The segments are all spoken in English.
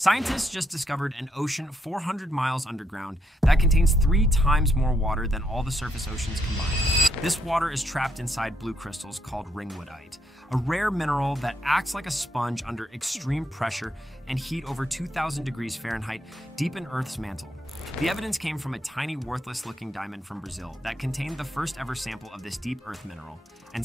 Scientists just discovered an ocean 400 miles underground that contains three times more water than all the surface oceans combined. This water is trapped inside blue crystals called ringwoodite, a rare mineral that acts like a sponge under extreme pressure and heat over 2,000 degrees Fahrenheit deep in Earth's mantle. The evidence came from a tiny, worthless looking diamond from Brazil that contained the first ever sample of this deep earth mineral, and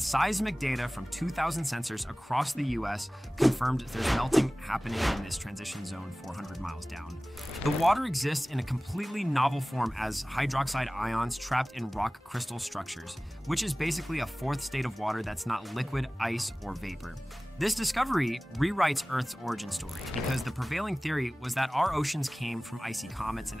seismic data from 2,000 sensors across the US confirmed there's melting happening in this transition zone 400 miles down. The water exists in a completely novel form as hydroxide ions trapped in rock crystal structures, which is basically a fourth state of water that's not liquid, ice, or vapor. This discovery rewrites Earth's origin story because the prevailing theory was that our oceans came from icy comets and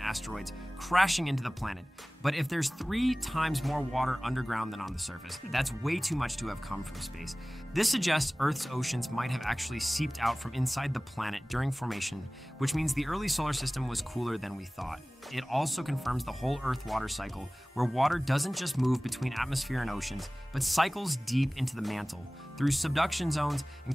asteroids crashing into the planet. But if there's three times more water underground than on the surface, that's way too much to have come from space. This suggests Earth's oceans might have actually seeped out from inside the planet during formation, which means the early solar system was cooler than we thought. It also confirms the whole Earth water cycle, where water doesn't just move between atmosphere and oceans, but cycles deep into the mantle through subduction zones and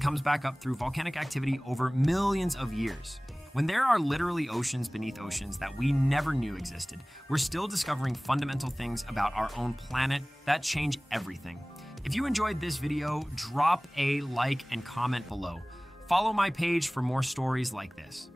comes back up through volcanic activity over millions of years. When there are literally oceans beneath oceans that we never knew existed, we're still discovering fundamental things about our own planet that change everything. If you enjoyed this video, drop a like and comment below. Follow my page for more stories like this.